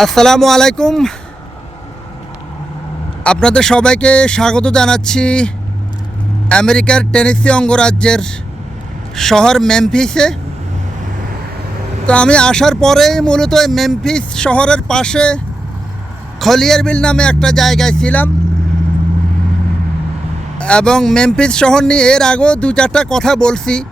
আসসালামু আলাইকুম। আপনাদের সবাইকে স্বাগত জানাচ্ছি আমেরিকার টেনেসি অঙ্গরাজ্যের শহর মেমফিসে। তো আমি আসার পরেই মূলত মেমফিস শহরের পাশে খলিয়ারবিল নামে একটা জায়গায় ছিলাম। এবং মেমফিস শহর নিয়ে এর আগেও দু চারটা কথা বলছি,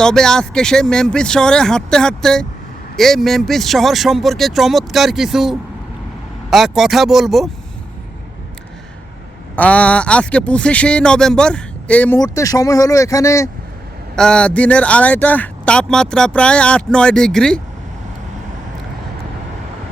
তবে আজকে সেই মেমফিস শহরে হাঁটতে হাঁটতে এই মেমফিস শহর সম্পর্কে চমৎকার কিছু কথা বলব। আজকে পঁচিশে নভেম্বর, এই মুহূর্তে সময় হলো এখানে দিনের আড়াইটা, তাপমাত্রা প্রায় আট নয় ডিগ্রি।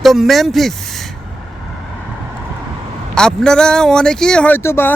তো মেমফিস, আপনারা অনেকেই হয়তো বা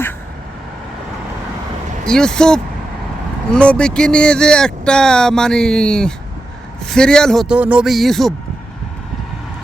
ইউসুফ নবীকে নিয়ে যে একটা মানে সিরিয়াল হতো নবী ইউসুফ।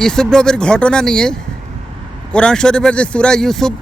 ইউসুফ নবীর ঘটনা নিয়ে, কোরআন শরীফের যে সুরা ইউসুফ,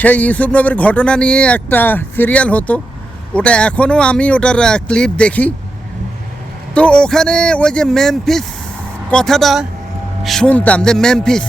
সেই ইউসুফ নবীর ঘটনা নিয়ে একটা সিরিয়াল হতো। ওটা এখনও আমি ওটার ক্লিপ দেখি। তো ওখানে ওই যে মেমফিস কথাটা শুনতাম, যে মেমফিস।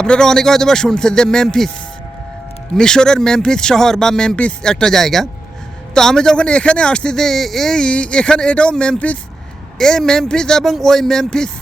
আপনারা অনেকে হয়তো বা শুনছেন যে মেমফিস, মিশরের মেমফিস শহর বা মেমফিস একটা জায়গা। তো আমি যখন এখানে আসছি যে এই, এখানে এটাও মেমফিস এই মেমফিস এবং ওই মেমফিস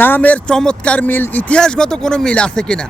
নামের চমৎকার মিল, ইতিহাসগত কোনো মিল আছে কি না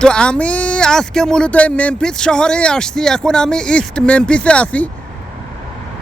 তো আমি আজকে মূলত এই মেমফিস শহরে আসছি, এখন আমি ইস্ট মেমফিসে আছি।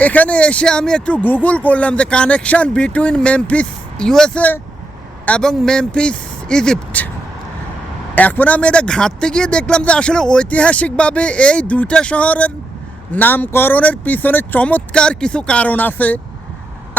এখানে এসে আমি একটু গুগল করলাম যে কানেকশান বিটুইন মেমফিস ইউএসএ এবং মেমফিস ইজিপ্ট এখন আমি এটা ঘাঁটতে গিয়ে দেখলাম যে আসলে ঐতিহাসিকভাবে এই দুইটা শহরের নামকরণের পিছনে চমৎকার কিছু কারণ আছে।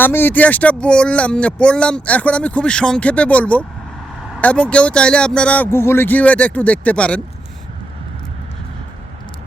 আমি ইতিহাসটা বললাম, পড়লাম, এখন আমি খুবই সংক্ষেপে বলব, এবং কেউ চাইলে আপনারা গুগলে গিয়েও এটা একটু দেখতে পারেন।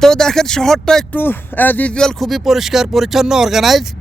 তো দেখেন, শহরটা একটু অ্যাজ ইউজুয়াল খুবই পরিষ্কার, পরিচ্ছন্ন অর্গানাইজড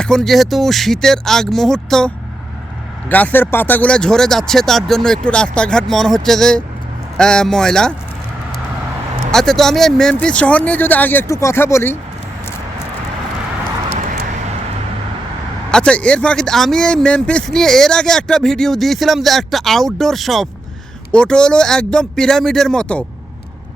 এখন যেহেতু শীতের আগ মুহূর্ত, গাছের পাতাগুলো ঝরে যাচ্ছে, তার জন্য একটু রাস্তাঘাট মনে হচ্ছে যে ময়লা। আচ্ছা তো আমি এই মেমফিস শহর নিয়ে যদি আগে একটু কথা বলি আচ্ছা এর ফাঁকে আমি এই মেমফিস নিয়ে এর আগে একটা ভিডিও দিয়েছিলাম যে একটা আউটডোর শপ ওটা হলো একদম পিরামিডের মতো।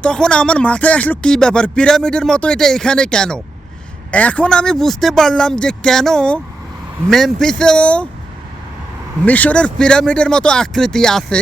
তখন আমার মাথায় আসলো, কী ব্যাপার পিরামিডের মতো এটা এখানে কেন? এখন আমি বুঝতে পারলাম যে কেন মেমফিসেও মিশরের পিরামিডের মতো আকৃতি আছে,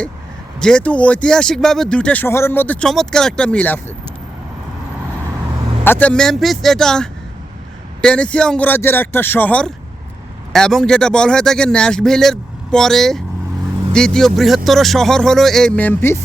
যেহেতু ঐতিহাসিকভাবে দুইটা শহরের মধ্যে চমৎকার একটা মিল আছে। আচ্ছা মেমফিস এটা টেনেসি অঙ্গরাজ্যের একটা শহর এবং যেটা বলা হয় থাকে, ন্যাশভিলের পরে দ্বিতীয় বৃহত্তর শহর হলো এই মেমফিস।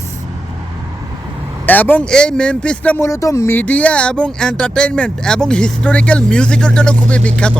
এবং এই মেমফিসটা মূলত মিডিয়া এবং এন্টারটেইনমেন্ট এবং হিস্টোরিক্যাল মিউজিকের জন্য খুবই বিখ্যাত।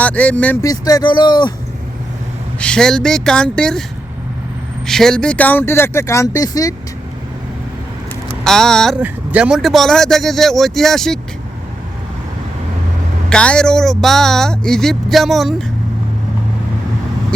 আর এই মেমফিসটা হলো শেলবি কাউন্টির শেলবি কাউন্টির একটা কান্ট্রি সিট। আর যেমনটি বলা হয়ে থাকে যে ঐতিহাসিক কায়রো বা ইজিপ্ট যেমন,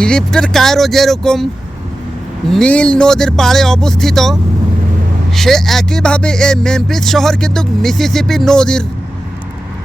ইজিপ্টের কায়রো যেরকম নীল নদীর পাড়ে অবস্থিত, সে একইভাবে এই মেমফিস শহর কিন্তু মিসিসিপি নদীর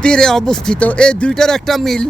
তীরে অবস্থিত। এই দুইটার একটা মিল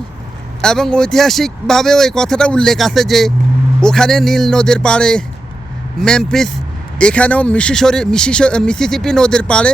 এবং ঐতিহাসিকভাবেও এই কথাটা উল্লেখ আছে যে ওখানে নীল নদীর পাড়ে মেমফিস, এখানেও মিসিসরি, মিসিস, মিসিসিপি নদীর পাড়ে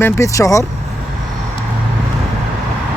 মেমফিস শহর।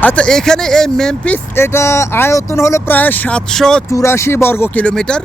আচ্ছা এখানে এই মেমফিস এটা আয়তন হলো প্রায় সাতশো চুরাশি বর্গ কিলোমিটার।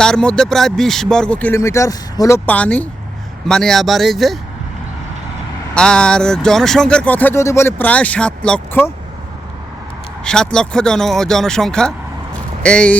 তার মধ্যে প্রায় বিশ বর্গ কিলোমিটার হলো পানি মানে অ্যাভারেজে আর জনসংখ্যার কথা যদি বলি, প্রায় সাত লক্ষ সাত লক্ষ জন, জনসংখ্যা এই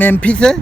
মেমফিসে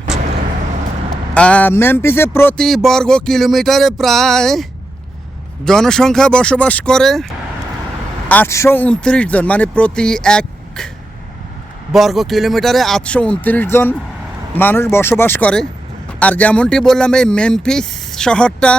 মেমফিসে প্রতি বর্গ কিলোমিটারে প্রায় জনসংখ্যা বসবাস করে। আটশো উনত্রিশ জন মানে প্রতি এক বর্গ কিলোমিটারে আটশো উনত্রিশ জন মানুষ বসবাস করে। আর যেমনটি বললাম, এই মেমফিস শহরটা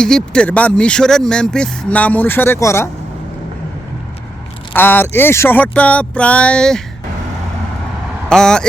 ইজিপ্টের বা মিশরের মেমফিস নাম অনুসারে করা। আর এই শহরটা প্রায়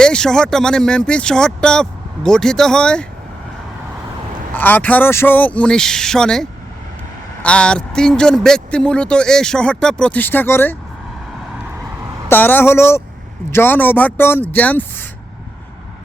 এই শহরটা মানে মেমফিস শহরটা গঠিত হয় আঠারোশো উনিশ সনে। আর তিনজন ব্যক্তি মূলত এই শহরটা প্রতিষ্ঠা করে। তারা হলো জন ওভারটন, জেমস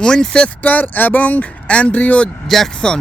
উইনচেস্টার এবং অ্যান্ড্রিও জ্যাকসন।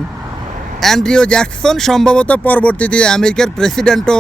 অ্যান্ড্রিও জ্যাকসন সম্ভবত পরবর্তীতে আমেরিকার প্রেসিডেন্টও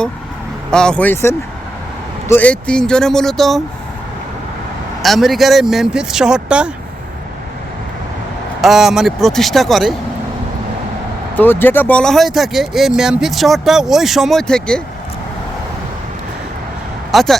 হয়েছেন। তো এই তিনজনে মূলত আমেরিকার এই মেমফিস শহরটা মানে প্রতিষ্ঠা করে। তো যেটা বলা হয়ে থাকে, এই মেমফিস শহরটা ওই সময় থেকে আচ্ছা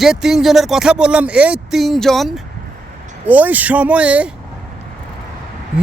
যে তিনজনের কথা বললাম, এই তিনজন ওই সময়ে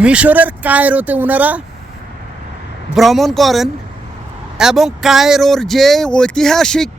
মিশরের কায়রোতে ওনারা ভ্রমণ করেন এবং কায়রোর যে ঐতিহাসিক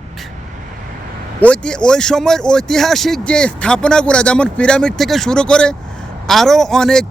ঐতি, ওই সময়ের ঐতিহাসিক যে স্থাপনাগুলো, যেমন পিরামিড থেকে শুরু করে আরও অনেক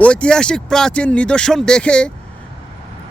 ঐতিহাসিক প্রাচীন নিদর্শন দেখে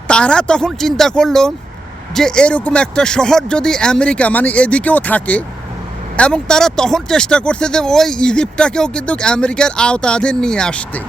তারা তখন চিন্তা করল যে এরকম একটা শহর যদি আমেরিকা মানে এদিকেও থাকে, এবং তারা তখন চেষ্টা করছে যে ওই ইজিপ্টটাকেও কিন্তু আমেরিকার আওতাধীন নিয়ে আসতে।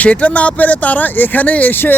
সেটা না পেরে তারা এখানে এসে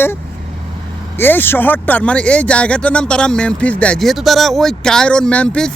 এই শহরটার মানে এই জায়গাটার নাম তারা মেমফিস দেয়। যেহেতু তারা ওই কায়রন মেমফিস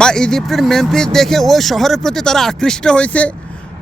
বা ইজিপ্টের মেমফিস দেখে ওই শহরের প্রতি তারা আকৃষ্ট হয়েছে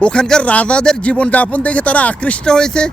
ওখানকার রাজাদের জীবনযাপন দেখে তারা আকৃষ্ট হয়েছে।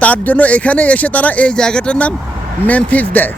তার জন্য এখানে এসে তারা এই জায়গাটার নাম মেমফিস দেয়।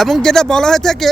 এবং যেটা বলা হয়ে থাকে,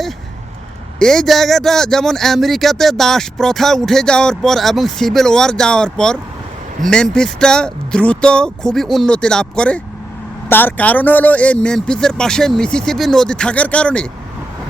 এই জায়গাটা যেমন আমেরিকাতে দাস প্রথা উঠে যাওয়ার পর এবং সিভিল ওয়ার যাওয়ার পর মেমফিসটা দ্রুত খুবই উন্নতি লাভ করে। তার কারণ হলো এই মেমফিসের পাশে মিসিসিপি নদী থাকার কারণে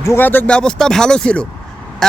যোগাযোগ ব্যবস্থা ভালো ছিল।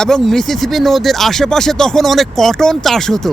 এবং মিসিসিপি নদীর আশেপাশে তখন অনেক কটন চাষ হতো।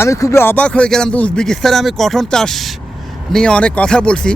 আমি খুবই অবাক হয়ে গেলাম তো উজবেকিস্তানে আমি কটন চাষ নিয়ে অনেক কথা বলছি।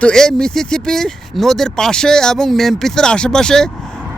তো এই মিসিসিপি নদীর পাশে এবং মেমফিসের আশেপাশে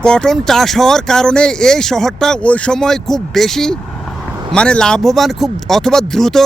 কটন চাষ হওয়ার কারণে এই শহরটা ওই সময় খুব বেশি মানে লাভবান খুব অথবা দ্রুত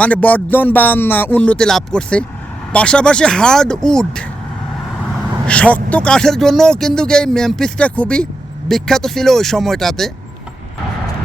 মানে বর্ধন বা উন্নতি লাভ করছে। পাশাপাশি হার্ড উড শক্ত কাঠের জন্যও কিন্তু এই মেমফিসটা খুবই বিখ্যাত ছিল ওই সময়টাতে।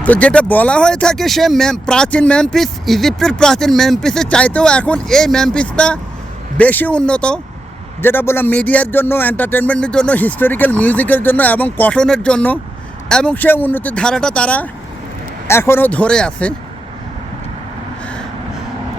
তো যেটা বলা হয়ে থাকে সে প্রাচীন মেমফিস ইজিপ্টের প্রাচীন মেমফিসের চাইতেও এখন এই মেমফিসটা বেশি উন্নত, যেটা বললাম মিডিয়ার জন্য এন্টারটেনমেন্টের জন্য হিস্টোরিক্যাল মিউজিকের জন্য এবং কটনের জন্য এবং সে উন্নতির ধারাটা তারা এখনও ধরে আছে।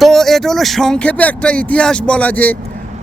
তো এটা হলো সংক্ষেপে একটা ইতিহাস বলা যে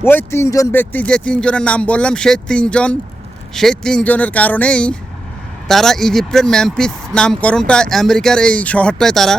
ওই তিনজন ব্যক্তি, যে তিনজনের নাম বললাম, সেই তিনজন, সেই তিনজনের কারণেই তারা ইজিপ্টের ম্যামপিস নামকরণটা আমেরিকার এই শহরটায় তারা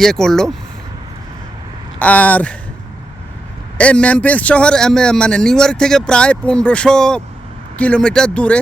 ইয়ে করল। আর এই ম্যামপিস শহর মানে নিউ ইয়র্ক থেকে প্রায় পনেরোশো কিলোমিটার দূরে।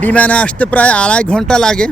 বিমানে আসতে প্রায় আড়াই ঘণ্টা লাগে।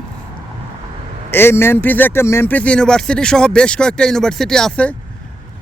এই মেমফিসে একটা মেমফিস ইউনিভার্সিটি সহ বেশ কয়েকটা ইউনিভার্সিটি আছে।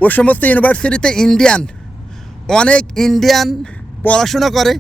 ও সমস্ত ইউনিভার্সিটিতে ইন্ডিয়ান, অনেক ইন্ডিয়ান পড়াশোনা করে।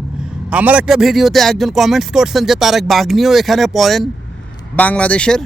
আমার একটা ভিডিওতে একজন কমেন্টস করছেন যে তার এক বাগ্নিও এখানে পড়েন বাংলাদেশের।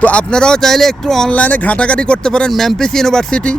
তো আপনারাও চাইলে একটু অনলাইনে ঘাঁটাঘাঁটি করতে পারেন মেমফিস ইউনিভার্সিটি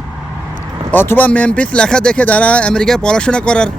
অথবা মেমফিস লেখা দেখে যারা আমেরিকায় পড়াশোনা করার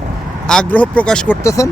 আগ্রহ প্রকাশ করতেছেন।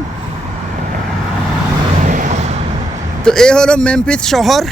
তো এই হলো মেমফিস শহর।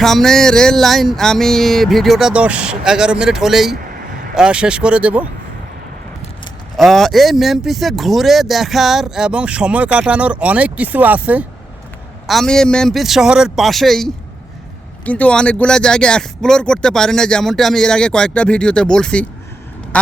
সামনে রেল লাইন, আমি ভিডিওটা দশ এগারো মিনিট হলেই শেষ করে দেব। এই মেমফিসে ঘুরে দেখার এবং সময় কাটানোর অনেক কিছু আছে। আমি এই মেমফিস শহরের পাশেই, কিন্তু অনেকগুলো জায়গা এক্সপ্লোর করতে পারি না, যেমনটি আমি এর আগে কয়েকটা ভিডিওতে বলছি।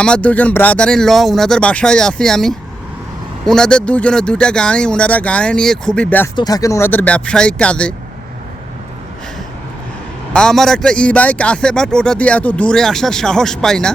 আমার দুজন ব্রাদার ইন ল ওনাদের বাসায় আছি আমি। ওনাদের দুজনের দুইটা গাড়ি ওনারা গানে নিয়ে খুবই ব্যস্ত থাকেন ওনাদের ব্যবসায়িক কাজে। আমার একটা ই বাইক আছে বাট ওটা দিয়ে এত দূরে আসার সাহস পাই না।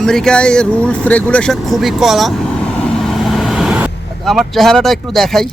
আমেরিকায় রুলস, রেগুলেশন খুবই কড়া। আমার চেহারাটা একটু দেখাই।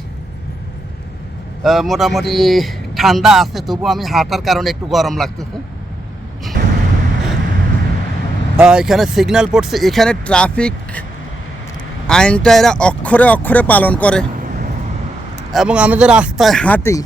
মোটামুটি ঠান্ডা আছে তবু আমি হাঁটার কারণে একটু গরম লাগতেছে। এখানে সিগন্যাল পড়ছে। এখানে ট্রাফিক আইনটা এরা অক্ষরে অক্ষরে পালন করে। এবং আমি যে রাস্তায় হাঁটি,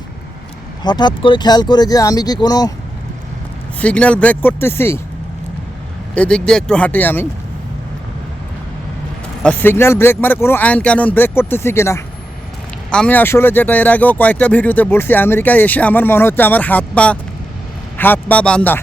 হঠাৎ করে খেয়াল করে যে আমি কি কোনো সিগন্যাল ব্রেক করতেছি? এদিক দিয়ে একটু হাঁটি আমি। আর সিগন্যাল ব্রেক মানে কোনো আইন কানুন ব্রেক করতেছি কিনা? আমি আসলে যেটা এর আগেও কয়েকটা ভিডিওতে বলছি, আমেরিকায় এসে আমার মনে হচ্ছে আমার হাত পা হাত পা বান্ধা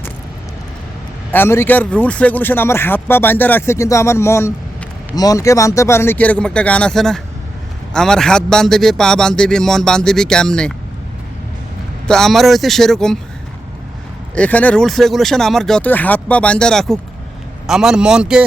আমেরিকার রুলস রেগুলেশন আমার হাত পা বান্ধা রাখছে, কিন্তু আমার মন, মনকে বাঁধতে পারেনি, কীরকম একটা গান আছে না? আমার হাত বান্ধবি, পা বান্ধবি, মন বান্ধবি কেমনে? তো আমার হয়েছে সেরকম। এখানে রুলস রেগুলেশন আমার যতই হাত পা বান্ধা রাখুক আমার মনকে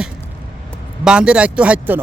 বাঁধে রাখতে হাইতো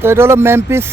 তো এটা হলো মেমপিস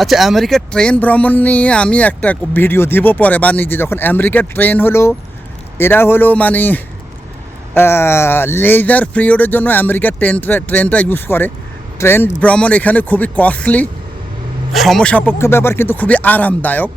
আচ্ছা আমেরিকার ট্রেন ভ্রমণ নিয়ে আমি একটা ভিডিও দিব পরে, বা নিজে যখন আমেরিকার ট্রেন হলো, এরা হলো মানে লেজার পিরিয়ডের জন্য আমেরিকার ট্রেনটা ট্রেনটা ইউজ করে। ট্রেন ভ্রমণ এখানে খুবই কস্টলি সমসাপেক্ষ ব্যাপার, কিন্তু খুবই আরামদায়ক।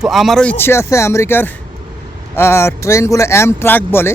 তো আমারও ইচ্ছে আছে আমেরিকার ট্রেনগুলো অ্যাম ট্রাক বলে।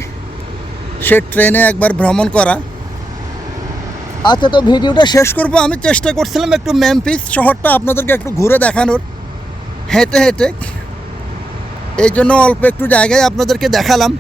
সে ট্রেনে একবার ভ্রমণ করা। আচ্ছা তো ভিডিওটা শেষ করব। আমি চেষ্টা করছিলাম একটু মেমফিস শহরটা আপনাদেরকে একটু ঘুরে দেখানোর। হেঁটে হেঁটে। এই জন্য অল্প একটু জায়গায় আপনাদেরকে দেখালাম।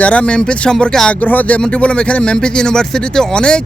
যারা মেমফিস সম্পর্কে আগ্রহ, যেমনটি বললাম, এখানে মেমফিস ইউনিভার্সিটিতে অনেক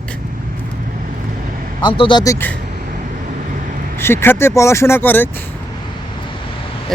আন্তর্জাতিক শিক্ষার্থী পড়াশোনা করে।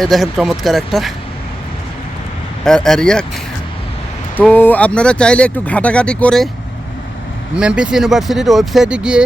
এ দেখেন চমৎকার একটা। এরিয়া তো আপনারা চাইলে একটু ঘাটাঘাটি করে মেমফিস ইউনিভার্সিটির ওয়েবসাইটে গিয়ে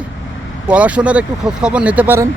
পড়াশোনার একটু খোঁজখবর নিতে পারেন।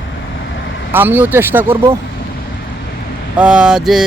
আমিও চেষ্টা করব যে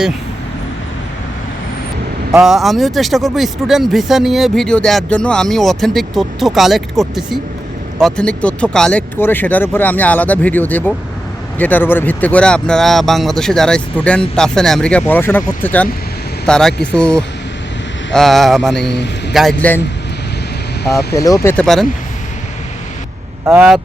আমিও চেষ্টা করব স্টুডেন্ট ভিসা নিয়ে ভিডিও দেওয়ার জন্য। আমি অথেন্টিক তথ্য কালেক্ট করতেছি। অথেন্টিক তথ্য কালেক্ট করে সেটার উপরে আমি আলাদা ভিডিও দেব, যেটার উপরে ভিত্তি করে আপনারা বাংলাদেশে যারা স্টুডেন্ট আছেন আমেরিকায় পড়াশোনা করতে চান তারা কিছু মানে গাইডলাইন পেলেও পেতে পারেন।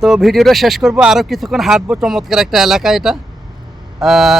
তো ভিডিওটা শেষ করব। আরও কিছুক্ষণ হাঁটবো, চমৎকার একটা এলাকা এটা।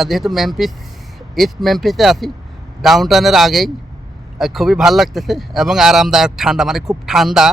যেহেতু মেমপিস ইস্ট মেমপিসে আছি ডাউনটাউনের আগেই খুবই ভালো লাগতেছে এবং আরামদায়ক ঠান্ডা মানে খুব ঠান্ডা,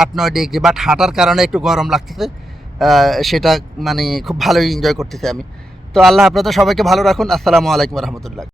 আট নয় ডিগ্রি বাট হাঁটার কারণে একটু গরম লাগতেছে। সেটা মানে খুব ভালোই এনজয় করতেছি আমি। তো আল্লাহ আপনাদের সবাইকে ভালো রাখুন। আসসালামু আলাইকুম রহমতুল্লাহ।